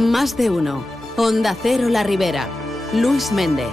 Más de uno. Onda Cero La Ribera. Luis Méndez.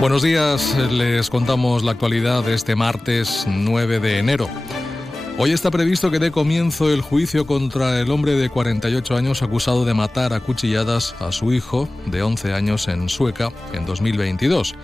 Buenos días, les contamos la actualidad de este martes 9 de enero. Hoy está previsto que dé comienzo el juicio contra el hombre de 48 años acusado de matar a cuchilladas a su hijo de 11 años en Sueca en 2022.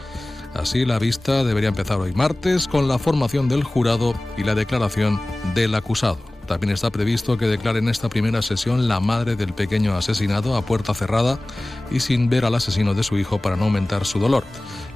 Así, la vista debería empezar hoy martes con la formación del jurado y la declaración del acusado. También está previsto que declare en esta primera sesión la madre del pequeño asesinado a puerta cerrada y sin ver al asesino de su hijo para no aumentar su dolor.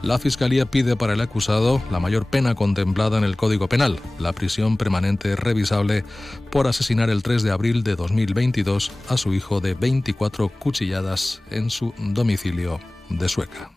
La Fiscalía pide para el acusado la mayor pena contemplada en el Código Penal, la prisión permanente revisable por asesinar el 3 de abril de 2022 a su hijo de 24 cuchilladas en su domicilio de Sueca.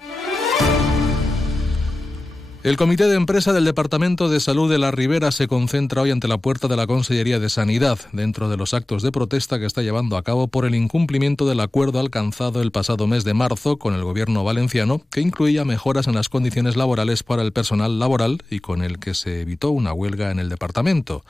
El Comité de Empresa del Departamento de Salud de la Ribera se concentra hoy ante la puerta de la Consellería de Sanidad, dentro de los actos de protesta que está llevando a cabo por el incumplimiento del acuerdo alcanzado el pasado mes de marzo con el gobierno valenciano, que incluía mejoras en las condiciones laborales para el personal laboral y con el que se evitó una huelga en el departamento.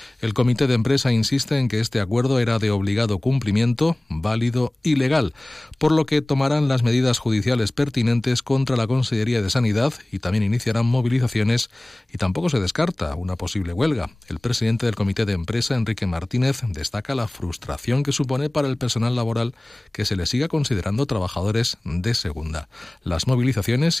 El comité de empresa insiste en que este acuerdo era de obligado cumplimiento, válido y legal, por lo que tomarán las medidas judiciales pertinentes contra la Consellería de Sanidad y también iniciarán movilizaciones y tampoco se descarta una posible huelga. El presidente del comité de empresa, Enrique Martínez, destaca la frustración que supone para el personal laboral que se le siga considerando trabajadores de segunda. Las movilizaciones,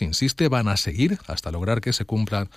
insiste, van a seguir hasta lograr que se cumpla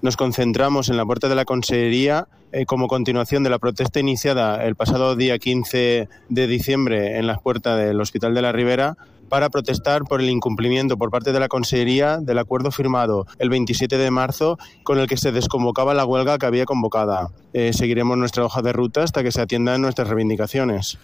nos concentramos en la puerta de la Consellería eh, como continuación de la protesta iniciada el pasado día 15 de diciembre en las puertas del Hospital de la Ribera para protestar por el incumplimiento por parte de la Consellería del acuerdo firmado el 27 de marzo con el que se desconvocaba la huelga que había convocada. Eh, seguiremos nuestra hoja de ruta hasta que se atiendan nuestras reivindicaciones.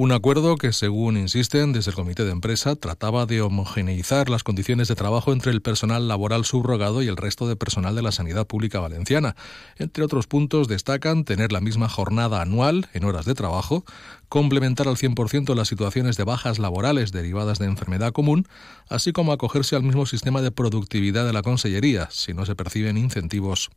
Un acuerdo que, según insisten desde el comité de empresa, trataba de homogeneizar las condiciones de trabajo entre el personal laboral subrogado y el resto de personal de la sanidad pública valenciana. Entre otros puntos destacan tener la misma jornada anual en horas de trabajo, complementar al 100% las situaciones de bajas laborales derivadas de enfermedad común, así como acogerse al mismo sistema de productividad de la Consellería, si no se perciben incentivos,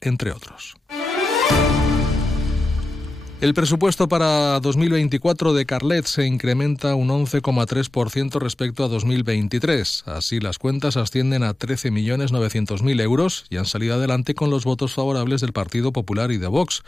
entre otros. El presupuesto para 2024 de Carlet se incrementa un 11,3% respecto a 2023. Así, las cuentas ascienden a 13.900.000 euros y han salido adelante con los votos favorables del Partido Popular y de Vox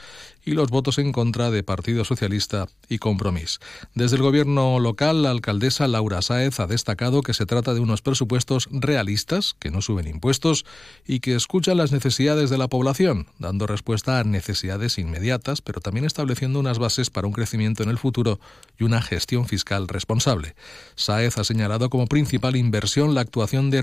y los votos en contra de Partido Socialista y Compromís. Desde el gobierno local, la alcaldesa Laura Sáez ha destacado que se trata de unos presupuestos realistas, que no suben impuestos y que escuchan las necesidades de la población, dando respuesta a necesidades inmediatas, pero también estableciendo unas bases para un crecimiento en el futuro y una gestión fiscal responsable. Saez ha señalado como principal inversión la actuación de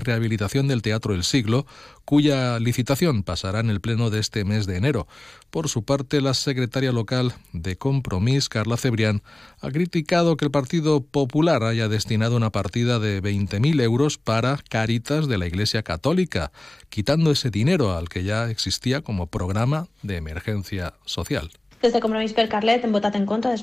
rehabilitación del Teatro del Siglo, cuya licitación pasará en el pleno de este mes de enero. Por su parte, la secretaria local de Compromís, Carla Cebrián, ha criticado que el Partido Popular haya destinado una partida de 20.000 euros para Caritas de la Iglesia Católica, quitando ese dinero al que ya existía como programa de emergencia social. Des de Compromís per Carlet hem votat en contra dels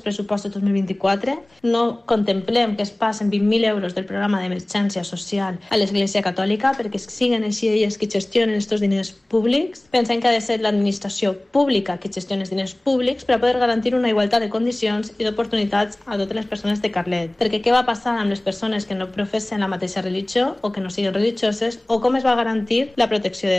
pressupostos 2024. No contemplem que es passen 20.000 euros del programa d'emergència social a l'Església Catòlica perquè siguin així elles qui gestionen aquests diners públics. Pensem que ha de ser l'administració pública qui gestioni els diners públics per a poder garantir una igualtat de condicions i d'oportunitats a totes les persones de Carlet. Perquè què va passar amb les persones que no professen la mateixa religió o que no siguin religioses o com es va garantir la protecció de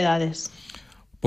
dades.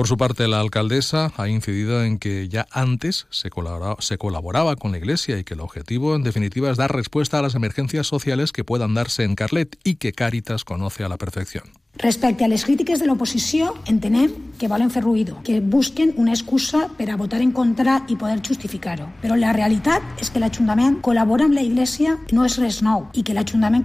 Por su parte, la alcaldesa ha incidido en que ya antes se colaboraba, con la Iglesia y que el objetivo, en definitiva, es dar respuesta a las emergencias sociales que puedan darse en Carlet y que Cáritas conoce a la perfección. Respecte a les crítiques de l'oposició, entenem que volen fer ruïdo, que busquen una excusa per a votar en contra i poder justificar-ho. Però la realitat és que l'Ajuntament col·labora amb la Iglesia no és res nou i que l'Ajuntament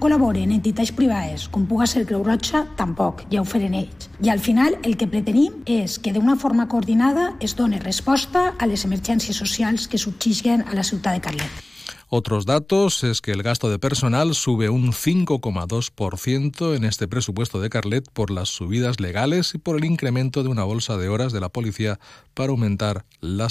col·labora en entitats privades, com puga ser Creu Roja, tampoc, ja ho feren ells. I al final el que pretenim és que d'una forma coordinada es doni resposta a les emergències socials que subsisten a la ciutat de Carlet. Otros datos es que el gasto de personal sube un 5,2% en este presupuesto de Carlet por las subidas legales y por el incremento de una bolsa de horas de la policía para aumentar la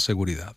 seguridad.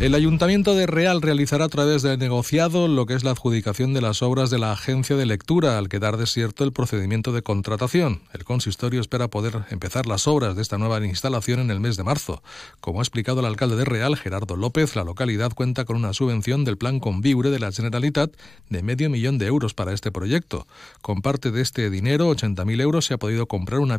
El Ayuntamiento de Real realizará a través del negociado lo que es la adjudicación de las obras de la agencia de lectura al quedar desierto el procedimiento de contratación. El consistorio espera poder empezar las obras de esta nueva instalación en el mes de marzo. Como ha explicado el alcalde de Real, Gerardo López, la localidad cuenta con una subvención del Plan Conviure de la Generalitat de medio millón de euros para este proyecto. Con parte de este dinero, 80.000 euros, se ha podido comprar una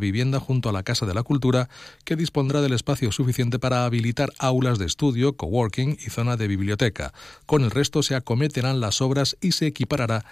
vivienda junto a la Casa de la Cultura que dispondrá del espacio suficiente para habilitar aulas de estudio, coworking y zona de biblioteca. Con el resto se acometerán las obras y se equiparará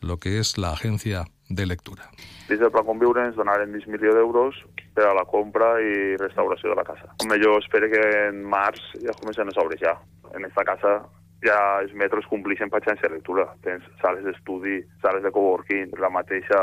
lo que és la agencia de lectura. Des del Pla Conviure ens donaren mig milió d'euros per la compra i restauració de la casa. Com jo espero que en març ja comencen les obres ja. En esta casa ja els metres complixen per de lectura. Tens sales d'estudi, sales de coworking, la mateixa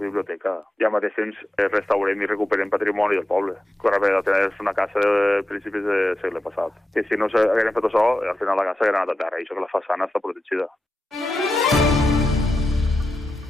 biblioteca. Ja mateix temps eh, restaurem i recuperem patrimoni del poble. De tenir una casa de principis del segle passat. Que si no s'hagueren fet això, al final la casa hauria anat a terra, i això que la façana està protegida.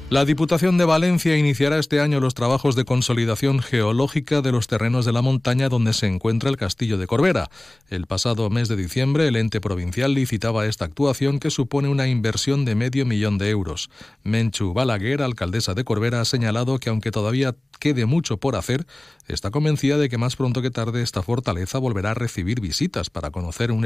La Diputación de Valencia iniciará este año los trabajos de consolidación geológica de los terrenos de la montaña donde se encuentra el castillo de Corbera. El pasado mes de diciembre, el ente provincial licitaba esta actuación que supone una inversión de medio millón de euros. Menchu Balaguer, alcaldesa de Corbera, ha señalado que aunque todavía quede mucho por hacer, está convencida de que más pronto que tarde esta fortaleza volverá a recibir visitas para conocer un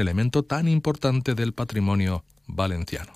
elemento tan importante del patrimonio valenciano.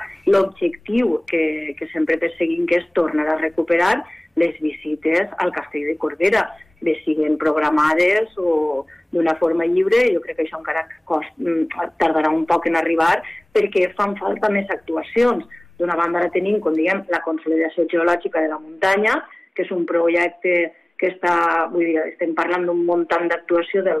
L'objectiu que, que sempre perseguim que és tornar a recuperar les visites al castell de Corbera, bé siguen programades o d'una forma lliure, jo crec que això encara cost, mm, tardarà un poc en arribar perquè fan falta més actuacions. D'una banda ara tenim, com diguem, la consolidació geològica de la muntanya, que és un projecte que està, vull dir, estem parlant d'un muntant d'actuació del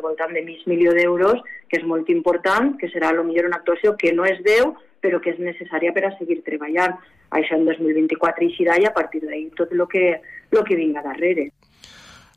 voltant de mig milió d'euros, que és molt important, que serà millor una actuació que no és 10, però que és necessària per a seguir treballant. Això en 2024 i i a partir d'ahir tot el que, lo que vinga darrere.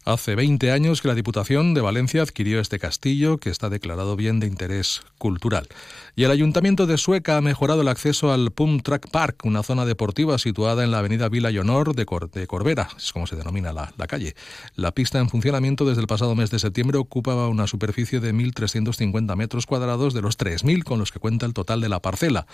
Hace 20 años que la Diputación de Valencia adquirió este castillo que está declarado bien de interés cultural. Y el Ayuntamiento de Sueca ha mejorado el acceso al Pump Track Park, una zona deportiva situada en la avenida Vila y Honor de, Corbera, es como se denomina la, la, calle. La pista en funcionamiento desde el pasado mes de septiembre ocupaba una superficie de 1.350 metros cuadrados de los 3.000 con los que cuenta el total de la parcela.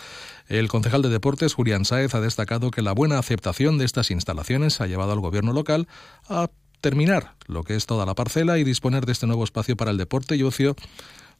El concejal de deportes, Julián Sáez, ha destacado que la buena aceptación de estas instalaciones ha llevado al gobierno local a terminar lo que es toda la parcela y disponer de este nuevo espacio para el deporte y ocio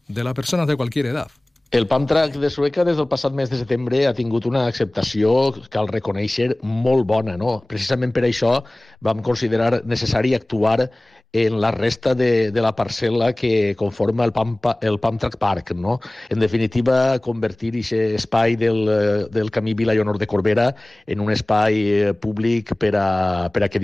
de la personas de cualquier edad. El Pump Track de Sueca des del passat mes de setembre ha tingut una acceptació, cal reconèixer, molt bona. No? Precisament per això vam considerar necessari actuar en la resta de, de la parcel·la que conforma el Pump, el Pump Track Park. No? En definitiva, convertir aquest espai del, del camí Vila i Honor de Corbera en un espai eh, públic per a, per a que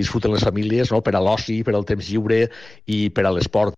disfruten les famílies, no? per a l'oci, per al temps lliure i per a l'esport.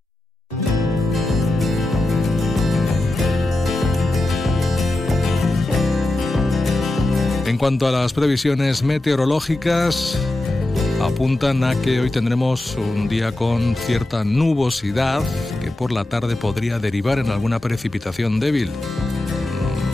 En cuanto a las previsiones meteorológicas, apuntan a que hoy tendremos un día con cierta nubosidad que por la tarde podría derivar en alguna precipitación débil,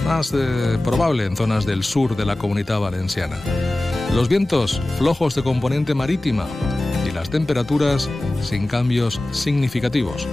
más probable en zonas del sur de la comunidad valenciana. Los vientos flojos de componente marítima y las temperaturas sin cambios significativos.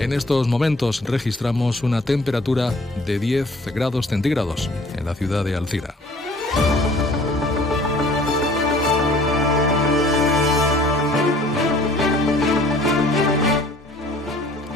En estos momentos registramos una temperatura de 10 grados centígrados en la ciudad de Alcira.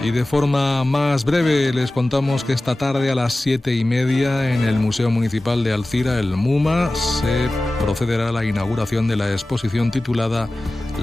Y de forma más breve les contamos que esta tarde a las siete y media en el Museo Municipal de Alcira, el MUMA, se procederá a la inauguración de la exposición titulada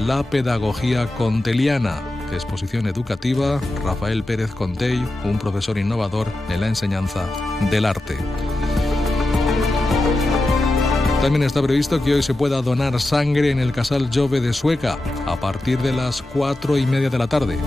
La Pedagogía Conteliana, exposición educativa Rafael Pérez Contell, un profesor innovador en la enseñanza del arte. También está previsto que hoy se pueda donar sangre en el Casal Jove de Sueca a partir de las cuatro y media de la tarde.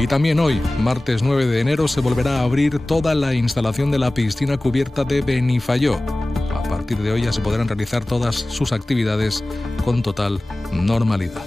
Y también hoy, martes 9 de enero, se volverá a abrir toda la instalación de la piscina cubierta de Benifayó. A partir de hoy ya se podrán realizar todas sus actividades con total normalidad.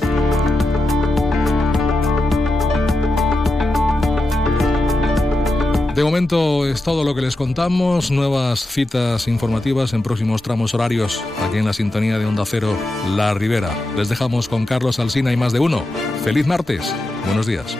De momento es todo lo que les contamos. Nuevas citas informativas en próximos tramos horarios aquí en la sintonía de Onda Cero La Ribera. Les dejamos con Carlos Alsina y más de uno. Feliz martes. Buenos días.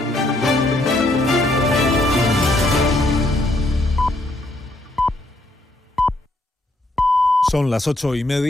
Son las ocho y media.